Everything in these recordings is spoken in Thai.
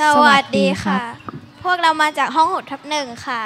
สวัสดีค่ะ พวกเรามาจากห้องหกทับหนึ่งค่ะ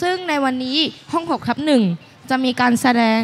ซึ่งในวันนี้ห้อง6ทับหนึ่งจะมีการแสดง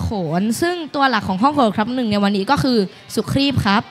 โขน ซึ่งตัวหลักของห้อง6ทับหนึ่งในวันนี้ก็คือสุครีบครับ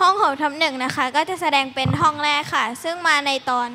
ห้องหกทับหนึ่งนะคะ ก็จะแสดงเป็นห้องแรกค่ะ ซึ่งมาในตอน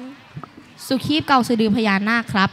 สุครีบเกาสะดือพญานาคครับ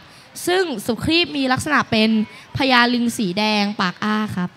ซึ่งสุครีบมีลักษณะเป็นพญาลิงสีแดงปากอ้าครับ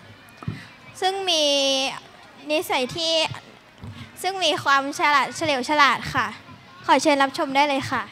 ซึ่งมีนิสัยที่ ซึ่งมีความฉลาดเฉลียวฉลาดค่ะ ขอเชิญรับชมได้เลยค่ะ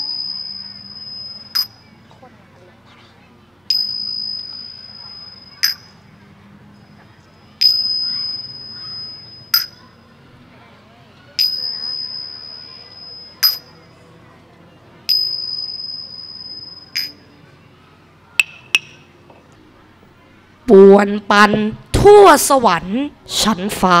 ปวนปันทั่วสวรรค์ชั้นฟ้า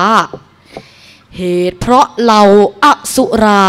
เหตุเพราะเราอสุรา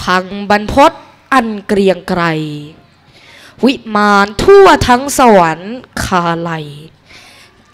พังบรรพศอันเกรียงไกร วิมานทั่วทั้งสวรรค์คาไลย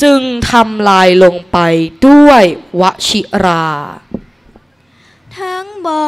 จึงทำลายลงไปด้วยวชิรา ทั้งบ่อ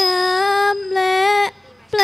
น้ำและแปล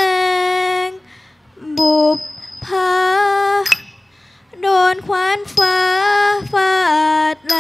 ง บุบพา โดนควานฟ้าฟาดแหล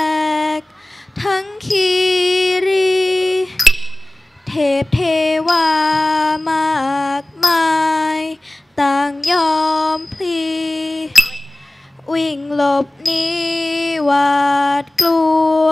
ก ทั้งคีรี เทพเทวามากมาย ต่างยอมพลี วิ่งหลบหนีหวาดกลัว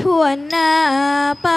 ทั่วหน้าไป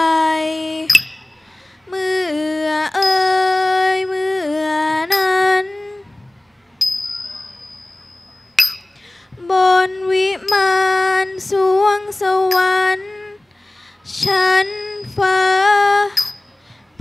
ชั้นฟ้า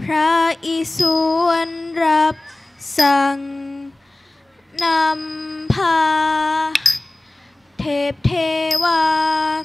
พระอิศวรรับสั่งนำพา เทพเทวา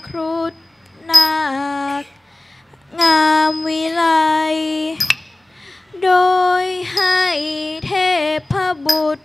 ครุฑนาค งามวิไล โดยให้เทพบุตร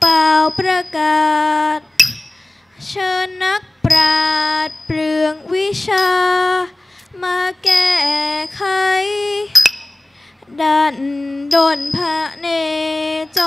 เป่าประกาศ เชิญนักปราดเปลืองวิชา ดันดนพระเนจ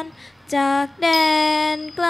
ร จากแดนไกล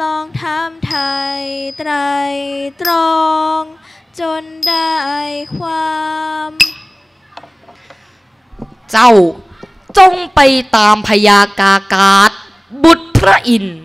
ลองทำไทยไตรตรอง จนได้ความ เจ้าจงไปตามพยากากาศ บุตรพระอินทร์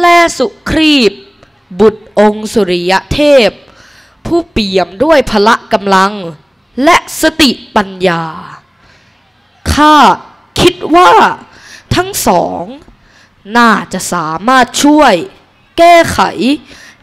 และสุครีบ บุตรองค์สุริยเทพ ผู้เปี่ยมด้วยพละกำลัง และสติปัญญา ข้าคิดว่าทั้งสอง น่าจะสามารถช่วยแก้ไข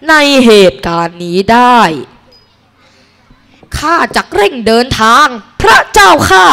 ในเหตุการณ์นี้ได้ ข้าจะเร่งเดินทาง พระเจ้าข้า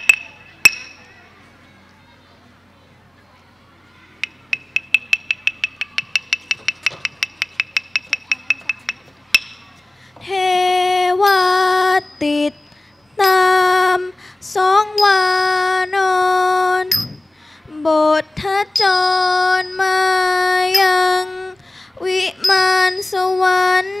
มานสวรรค์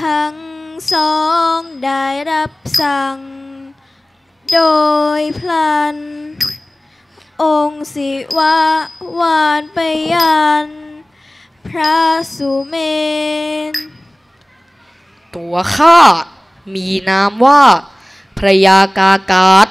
ทั้งสองได้รับสั่ง โดยพลัน องค์ศิวะวานไปยัน พระสุเมน ตัวข้ามีนามว่าพระยากากาศ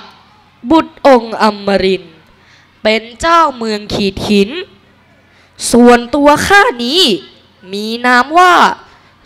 บุตรองค์อมริน เป็นเจ้าเมืองขีดหิน ส่วนตัวข้านี้ มีนามว่า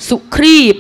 สุครีบ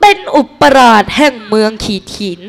เป็นอุปราชแห่งเมืองขีดหิน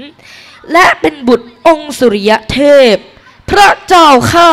และเป็นบุตรองค์สุริยเทพ พระเจ้าข้า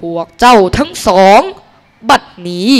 พวกเจ้าทั้งสอง บัดนี้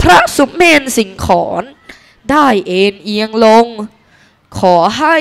พระสุเมนสิงขอนได้เอ็นเอียงลง ขอให้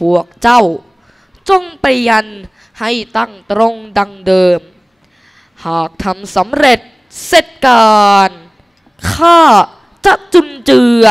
พวกเจ้า จงไปยันให้ตั้งตรงดังเดิม หากทำสำเร็จเสร็จการ ข้าจะจุนเจือ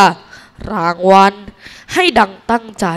รางวัลให้ดังตั้งใจ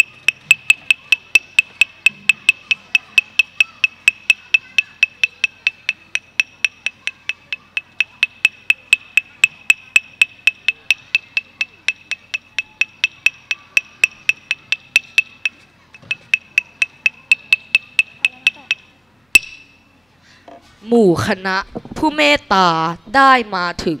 หมู่คณะผู้เมตตาได้มาถึง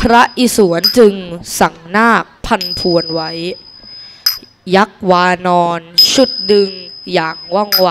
พระอิศวรจึงสั่งนาคพันพวนไว้ ยักษ์วานอนชุดดึงอย่างว่องไว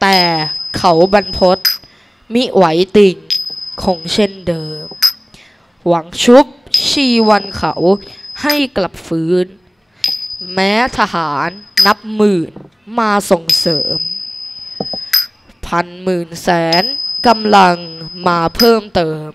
แต่เขาบรรพตมิไหวติ่งคงเช่นเดิม หวังชุบชีวันเขาให้กลับฟื้น แม้ทหารนับหมื่นมาส่งเสริม พันหมื่นแสนกำลังมาเพิ่มเติม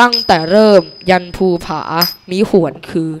ตั้งแต่เริ่มยันภูผามีหวนคืน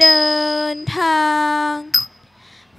เดินทาง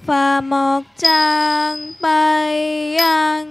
ฝ่าหมอกจางไปยัง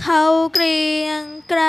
เขาเกรียงไกร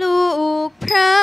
ลูกพระ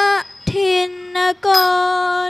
ทินนกร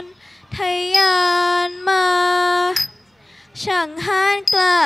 ทยานมา ช่างหานกล้า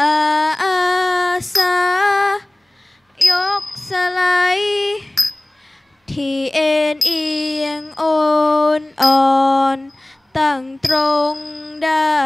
ตรงได้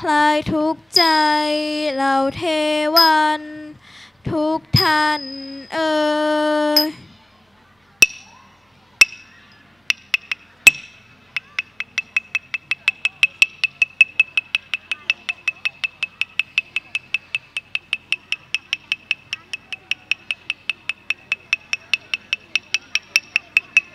คลายทุกใจเหล่าเทวัน ทุกท่านเอ่ย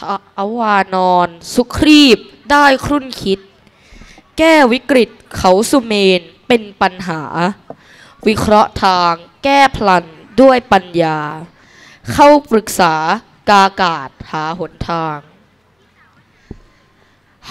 ท้าวานอนสุครีบได้ครุ่นคิด แก้วิกฤตเขาสุเมนเป็นปัญหา วิเคราะห์ทางแก้พลันด้วยปัญญา เข้าปรึกษากากาศหาหนทาง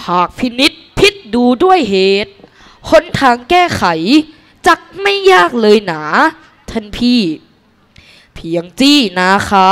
หากพินิษพิษดูด้วยเหตุหนทางแก้ไข จักไม่ยากเลยหนา ท่านพี่ เพียงจี้นาคา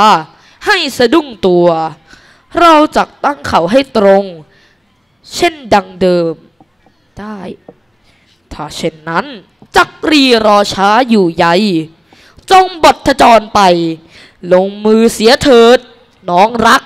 ให้สะดุ้งตัว เราจักตั้งเขาให้ตรง เช่นดังเดิม ได้ ถ้าเช่นนั้น จักรีรอช้าอยู่ใหญ่จงบทจรไป ลงมือเสียเถิด น้องรัก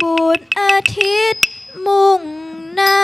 บุตรอาทิตย์มุ่งหน้า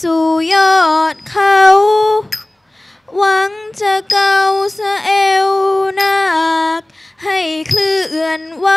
สู่ยอดเขา หวังจะเกาสะเอวนาค ให้เคลื่อนไหว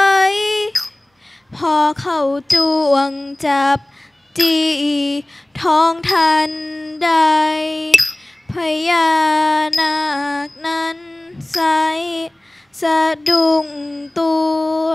พอเข้าจวงจับจีท้องทันใด พญานาคนั้นใสสะดุ้งตัว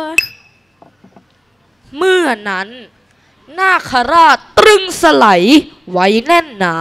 เมื่อนั้น นาคราชตรึงสไลไว้แน่นหนา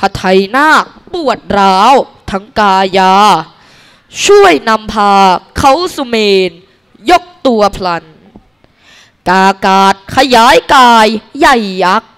หไทยนาคปวดร้าว ทั้งกายา ช่วยนำพาเขาสุเมน ยกตัวพลัน กากาดขยายกายใหญ่ยักษ์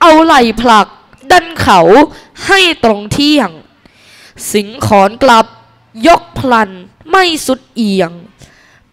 เอาไหล่ผลักดันเขาให้ตรงเที่ยง สิงขอนกลับยกพลันไม่สุดเอียง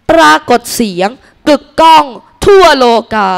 ปรากฏเสียงกึกก้อง ทั่วโลกา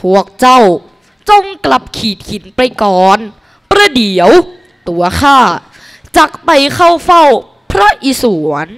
พวกเจ้าจงกลับขีดหินไปก่อน ประเดี๋ยว ตัวข้าจักไปเข้าเฝ้าพระอิศวร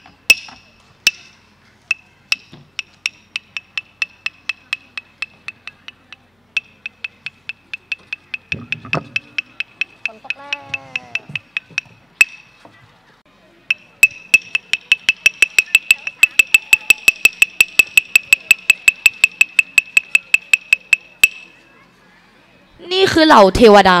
นี่คือเหล่าเทวดา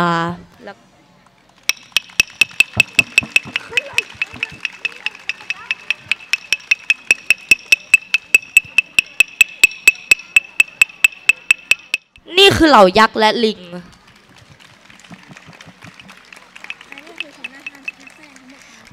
นี่คือเหล่ายักษ์และลิง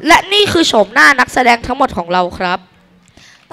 และนี่ คือโฉมหน้านักแสดงทั้งหมดของเราครับ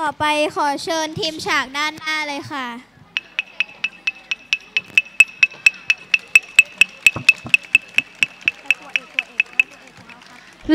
ต่อไปขอเชิญทีมฉากด้านหน้าเลยค่ะ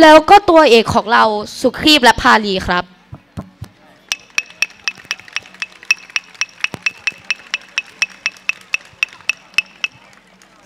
แล้วก็ตัวเอกของเราสุขีบและพาลีครับ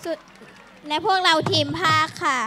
สุดและพวกเราทีมภาคค่ะ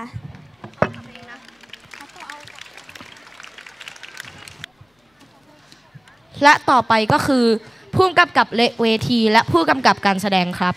และต่อไปก็คือผู้กำกับกับเวที และผู้กำกับการแสดงครับ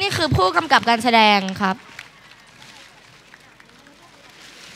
นี่คือผู้กำกับการแสดงครับ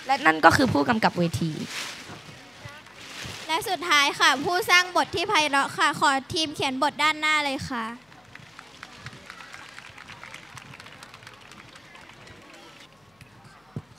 และนั่นก็คือผู้กำกับเวที และสุดท้ายค่ะ ผู้สร้างบทที่ไพเราะค่ะ ขอทีมเขียนบทด้านหน้าเลยค่ะ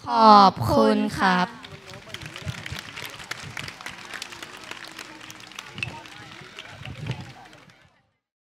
ขอบคุณครับ